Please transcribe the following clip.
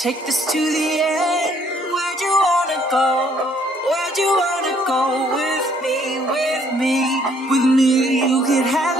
Take this to the end. Where'd you wanna go? Where'd you wanna go with me? With me, with me, you could have